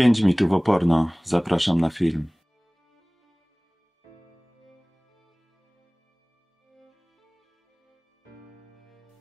Pięć mitów o porno. Zapraszam na film.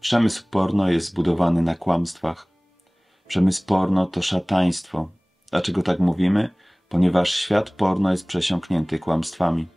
Przemysł porno jest zbudowany na kłamstwach. Przemysł porno to szataństwo. Dlaczego tak mówimy? Ponieważ świat porno jest przesiąknięty kłamstwami.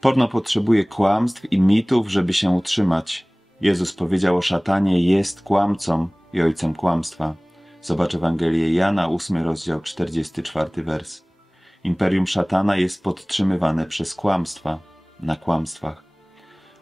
Porno potrzebuje kłamstw i mitów, żeby się utrzymać. Jezus powiedział o szatanie: jest kłamcą i ojcem kłamstwa. Zobacz Ewangelię Jana, 8 rozdział, 44 wers. Imperium szatana jest podtrzymywane przez kłamstwa na kłamstwach,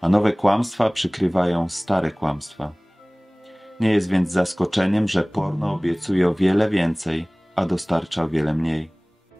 a nowe kłamstwa przykrywają stare kłamstwa. Nie jest więc zaskoczeniem, że porno obiecuje o wiele więcej, a dostarcza o wiele mniej.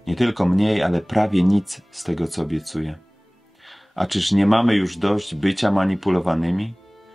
Nie tylko mniej, ale prawie nic z tego, co obiecuje. A czyż nie mamy już dość bycia manipulowanymi?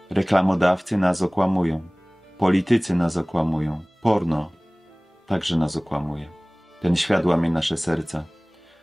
Reklamodawcy nas okłamują, politycy nas okłamują, porno także nas okłamuje. Ten świat łamie nasze serca,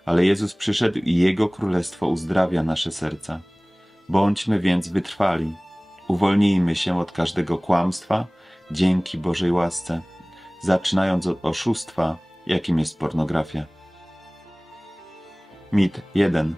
ale Jezus przyszedł i Jego Królestwo uzdrawia nasze serca. Bądźmy więc wytrwali, uwolnijmy się od każdego kłamstwa dzięki Bożej łasce, zaczynając od oszustwa, jakim jest pornografia. Mit 1.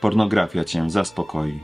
Pornografia cię zaspokoi.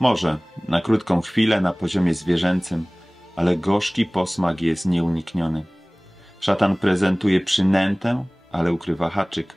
Może na krótką chwilę na poziomie zwierzęcym, ale gorzki posmak jest nieunikniony. Szatan prezentuje przynętę, ale ukrywa haczyk.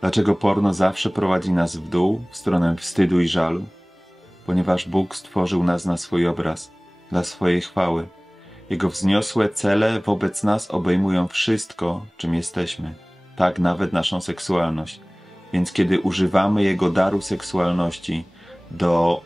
Dlaczego porno zawsze prowadzi nas w dół, w stronę wstydu i żalu? Ponieważ Bóg stworzył nas na swój obraz, dla swojej chwały. Jego wzniosłe cele wobec nas obejmują wszystko, czym jesteśmy, tak nawet naszą seksualność. Więc kiedy używamy Jego daru seksualności do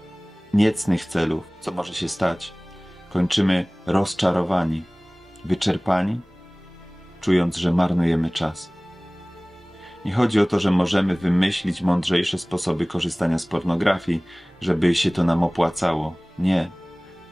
niecnych celów, co może się stać, kończymy rozczarowani, wyczerpani, czując, że marnujemy czas. Nie chodzi o to, że możemy wymyślić mądrzejsze sposoby korzystania z pornografii, żeby się to nam opłacało. Nie.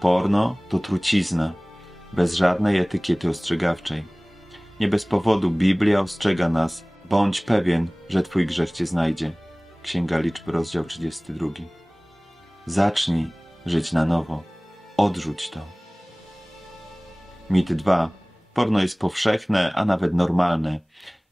Porno to trucizna, bez żadnej etykiety ostrzegawczej. Nie bez powodu Biblia ostrzega nas: bądź pewien, że Twój grzech Cię znajdzie. Księga Liczby, rozdział 32. Zacznij żyć na nowo. Odrzuć to. Mit 2. Porno jest powszechne, a nawet normalne,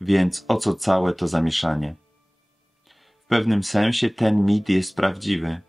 więc o co całe to zamieszanie? W pewnym sensie ten mit jest prawdziwy.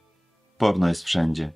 Porno jest wszędzie.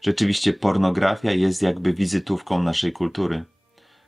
Rzeczywiście pornografia jest jakby wizytówką naszej kultury.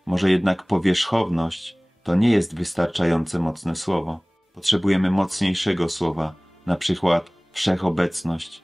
Może jednak powierzchowność to nie jest wystarczające mocne słowo. Potrzebujemy mocniejszego słowa, na przykład wszechobecność.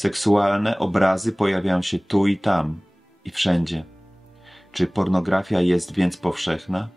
Seksualne obrazy pojawiają się tu i tam i wszędzie. Czy pornografia jest więc powszechna?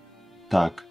Tak,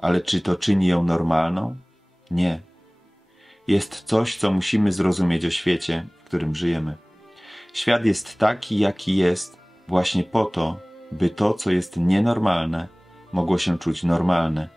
ale czy to czyni ją normalną? Nie. Jest coś, co musimy zrozumieć o świecie, w którym żyjemy. Świat jest taki, jaki jest, właśnie po to, by to, co jest nienormalne, mogło się czuć normalne.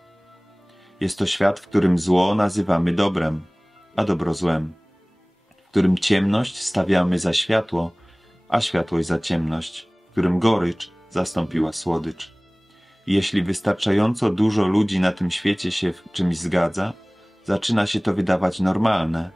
Jest to świat, w którym zło nazywamy dobrem, a dobro złem, którym ciemność stawiamy za światło, a światłość za ciemność, którym gorycz zastąpiła słodycz. Jeśli wystarczająco dużo ludzi na tym świecie się w czymś zgadza, zaczyna się to wydawać normalne,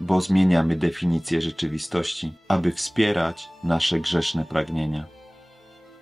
bo zmieniamy definicję rzeczywistości, aby wspierać nasze grzeszne pragnienia.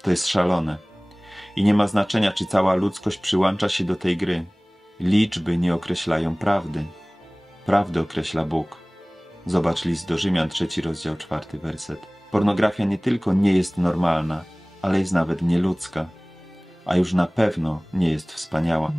To jest szalone. I nie ma znaczenia, czy cała ludzkość przyłącza się do tej gry. Liczby nie określają prawdy. Prawdę określa Bóg. Zobacz list do Rzymian, trzeci rozdział, czwarty werset. Pornografia nie tylko nie jest normalna, ale jest nawet nieludzka, a już na pewno nie jest wspaniała.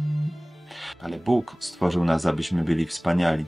Ale Bóg stworzył nas, abyśmy byli wspaniali.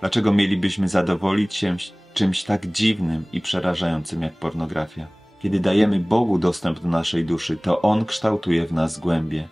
Dlaczego mielibyśmy zadowolić się czymś tak dziwnym i przerażającym jak pornografia? Kiedy dajemy Bogu dostęp do naszej duszy, to On kształtuje w nas głębie.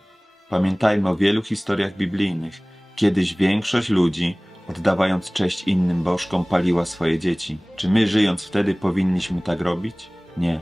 Pamiętajmy o wielu historiach biblijnych. Kiedyś większość ludzi, oddawając cześć innym bożkom, paliła swoje dzieci. Czy my, żyjąc wtedy, powinniśmy tak robić? Nie.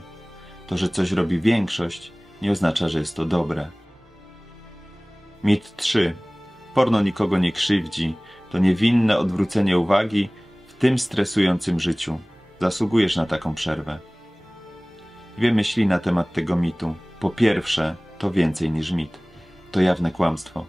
To, że coś robi większość, nie oznacza, że jest to dobre. Mit 3. Porno nikogo nie krzywdzi. To niewinne odwrócenie uwagi w tym stresującym życiu. Zasługujesz na taką przerwę. Dwie myśli na temat tego mitu. Po pierwsze, to więcej niż mit. To jawne kłamstwo.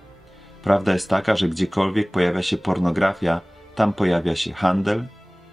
Prawda jest taka, że gdziekolwiek pojawia się pornografia, tam pojawia się handel,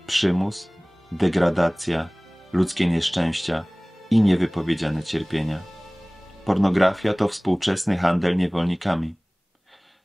przymus, degradacja, ludzkie nieszczęścia i niewypowiedziane cierpienia. Pornografia to współczesny handel niewolnikami.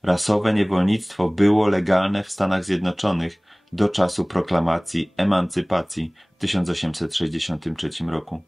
Rasowe niewolnictwo było legalne w Stanach Zjednoczonych do czasu proklamacji emancypacji w 1863 roku.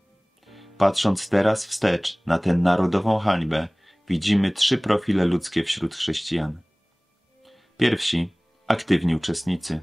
Patrząc teraz wstecz na tę narodową hańbę, widzimy trzy profile ludzkie wśród chrześcijan. Pierwsi aktywni uczestnicy.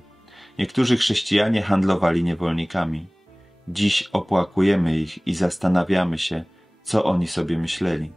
Niektórzy chrześcijanie handlowali niewolnikami. Dziś opłakujemy ich i zastanawiamy się, co oni sobie myśleli.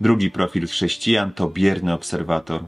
Drugi profil chrześcijan to bierny obserwator.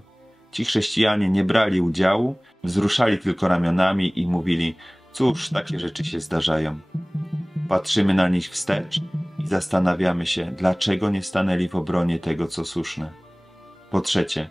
Ci chrześcijanie nie brali udziału, wzruszali tylko ramionami i mówili: Cóż, takie rzeczy się zdarzają. Patrzymy na nich wstecz i zastanawiamy się, dlaczego nie stanęli w obronie tego, co słuszne. Po trzecie,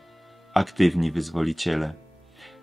aktywni wyzwoliciele.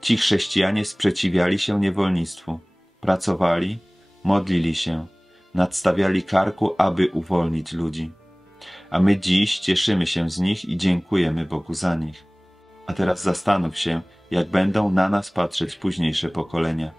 Ci chrześcijanie sprzeciwiali się niewolnictwu, pracowali, modlili się, nadstawiali karku, aby uwolnić ludzi. A my dziś cieszymy się z nich i dziękujemy Bogu za nich. A teraz zastanów się, jak będą na nas patrzeć późniejsze pokolenia.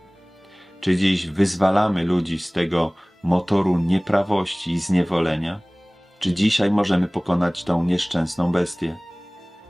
Czy dziś wyzwalamy ludzi z tego motoru nieprawości i zniewolenia? Czy dzisiaj możemy pokonać tą nieszczęsną bestię?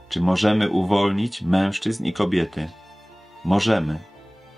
Czy możemy uwolnić mężczyzn i kobiety? Możemy,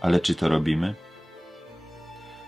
ale czy to robimy?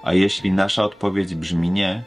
A jeśli nasza odpowiedź brzmi nie,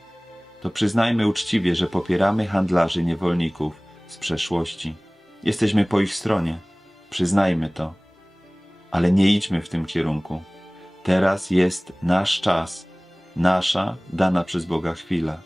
to przyznajmy uczciwie, że popieramy handlarzy niewolników z przeszłości. Jesteśmy po ich stronie. Przyznajmy to. Ale nie idźmy w tym kierunku. Teraz jest nasz czas, nasza dana przez Boga chwila,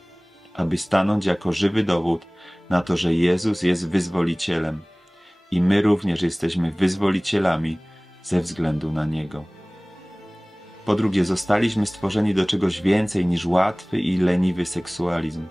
aby stanąć jako żywy dowód na to, że Jezus jest wyzwolicielem i my również jesteśmy wyzwolicielami ze względu na Niego. Po drugie, zostaliśmy stworzeni do czegoś więcej niż łatwy i leniwy seksualizm.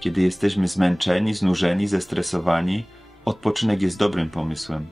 Kiedy jesteśmy zmęczeni, znużeni, zestresowani, odpoczynek jest dobrym pomysłem.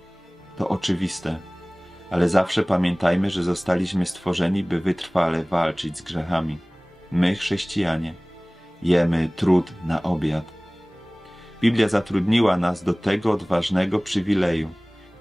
To oczywiste, ale zawsze pamiętajmy, że zostaliśmy stworzeni, by wytrwale walczyć z grzechami. My, chrześcijanie, jemy trud na obiad. Biblia zatrudniła nas do tego odważnego przywileju.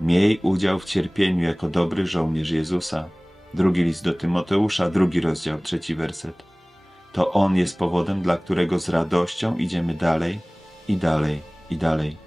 Miej udział w cierpieniu jako dobry żołnierz Jezusa. Drugi list do Tymoteusza, drugi rozdział, trzeci werset. To On jest powodem, dla którego z radością idziemy dalej i dalej i dalej.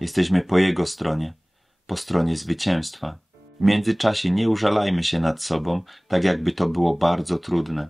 Jesteśmy po Jego stronie, po stronie zwycięstwa. W międzyczasie nie użalajmy się nad sobą, tak jakby to było bardzo trudne.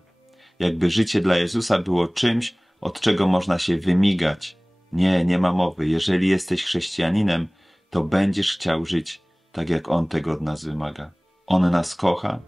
Jakby życie dla Jezusa było czymś, od czego można się wymigać. Nie, nie ma mowy. Jeżeli jesteś chrześcijaninem, to będziesz chciał żyć tak, jak On tego od nas wymaga. On nas kocha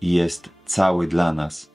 i jest cały dla nas.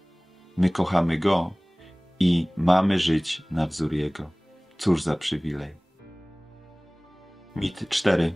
My kochamy Go i mamy żyć na wzór Jego. Cóż za przywilej. Mit 4.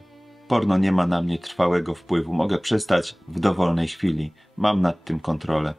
Porno nie ma na mnie trwałego wpływu. Mogę przestać w dowolnej chwili. Mam nad tym kontrolę.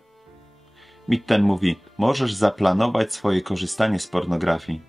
Mit ten mówi: Możesz zaplanować swoje korzystanie z pornografii.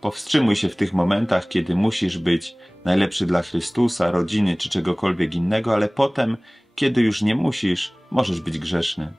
Powstrzymuj się w tych momentach, kiedy musisz być najlepszy dla Chrystusa, rodziny czy czegokolwiek innego, ale potem, kiedy już nie musisz, możesz być grzeszny.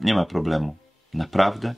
Nie ma problemu. Naprawdę?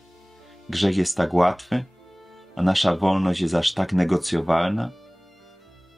Grzech jest tak łatwy, a nasza wolność jest aż tak negocjowalna?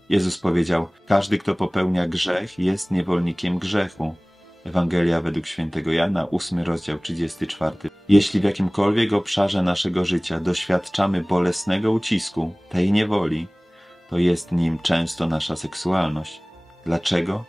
Jezus powiedział: Każdy, kto popełnia grzech, jest niewolnikiem grzechu. Ewangelia według świętego Jana, 8 rozdział 34. Jeśli w jakimkolwiek obszarze naszego życia doświadczamy bolesnego ucisku, tej niewoli, to jest nim często nasza seksualność. Dlaczego?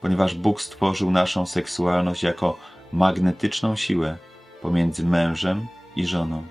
Ponieważ Bóg stworzył naszą seksualność jako magnetyczną siłę pomiędzy mężem i żoną,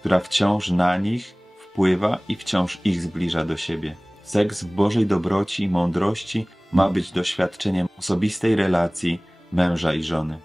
która wciąż na nich wpływa i wciąż ich zbliża do siebie. Seks w Bożej dobroci i mądrości ma być doświadczeniem osobistej relacji męża i żony.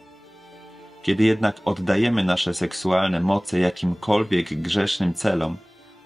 Kiedy jednak oddajemy nasze seksualne moce jakimkolwiek grzesznym celom,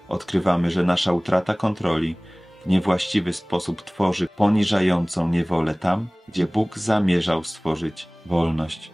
odkrywamy, że nasza utrata kontroli w niewłaściwy sposób tworzy poniżającą niewolę tam, gdzie Bóg zamierzał stworzyć wolność.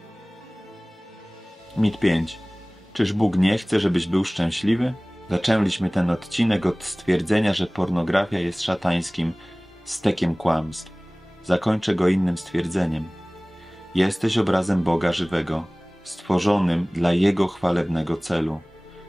Mit 5. Czyż Bóg nie chce, żebyś był szczęśliwy? Zaczęliśmy ten odcinek od stwierdzenia, że pornografia jest szatańskim stekiem kłamstw. Zakończę go innym stwierdzeniem. Jesteś obrazem Boga żywego, stworzonym dla Jego chwalebnego celu.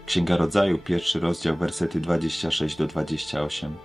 Księga Rodzaju, pierwszy rozdział, wersety 26 do 28.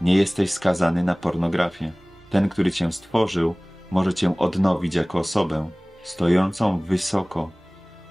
Nie jesteś skazany na pornografię. Ten, który cię stworzył, może cię odnowić jako osobę, stojącą wysoko,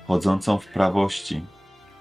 chodzącą w prawości,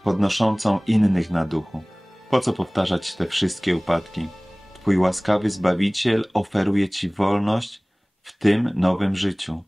podnoszącą innych na duchu, Po co powtarzać te wszystkie upadki? Twój łaskawy Zbawiciel oferuje Ci wolność w tym nowym życiu.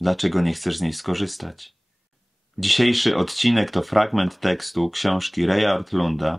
Dlaczego nie chcesz z niej skorzystać? Dzisiejszy odcinek to fragment tekstu książki Raya Artlunda,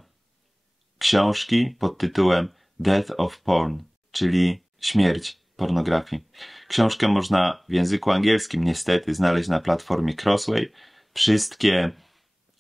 książki pod tytułem Death of Porn, czyli Śmierć pornografii. Książkę można w języku angielskim niestety znaleźć na platformie Crossway. Wszystkie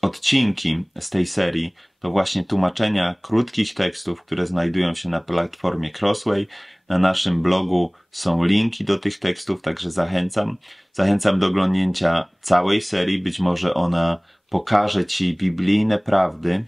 odcinki z tej serii to właśnie tłumaczenia krótkich tekstów, które znajdują się na platformie Crossway. Na naszym blogu są linki do tych tekstów, także zachęcam. Zachęcam do oglądnięcia całej serii. Być może ona pokaże Ci biblijne prawdy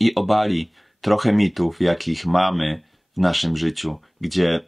i obali trochę mitów, jakich mamy w naszym życiu, gdzie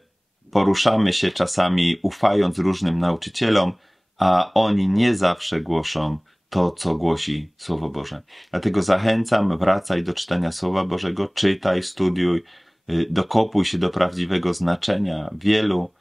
poruszamy się czasami ufając różnym nauczycielom, a oni nie zawsze głoszą to, co głosi Słowo Boże. Dlatego zachęcam, wracaj do czytania Słowa Bożego, czytaj, studiuj, y, dokopuj się do prawdziwego znaczenia wielu,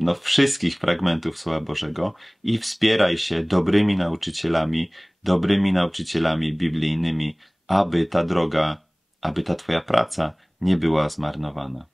no wszystkich fragmentów Słowa Bożego i wspieraj się dobrymi nauczycielami, dobrymi nauczycielami biblijnymi, aby ta droga, aby ta Twoja praca nie była zmarnowana.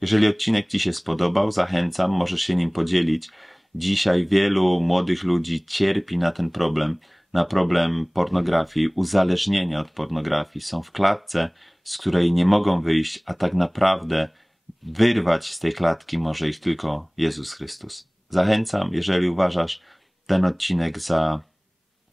Jeżeli odcinek Ci się spodobał, zachęcam, możesz się nim podzielić. Dzisiaj wielu młodych ludzi cierpi na ten problem, na problem pornografii, uzależnienia od pornografii. Są w klatce, z której nie mogą wyjść, a tak naprawdę wyrwać z tej klatki może ich tylko Jezus Chrystus. Zachęcam, jeżeli uważasz ten odcinek za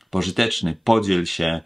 pożyteczny, podziel się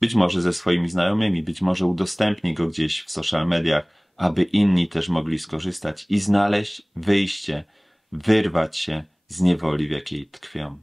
być może ze swoimi znajomymi, być może udostępnij go gdzieś w social mediach, aby inni też mogli skorzystać i znaleźć wyjście, wyrwać się z niewoli, w jakiej tkwią.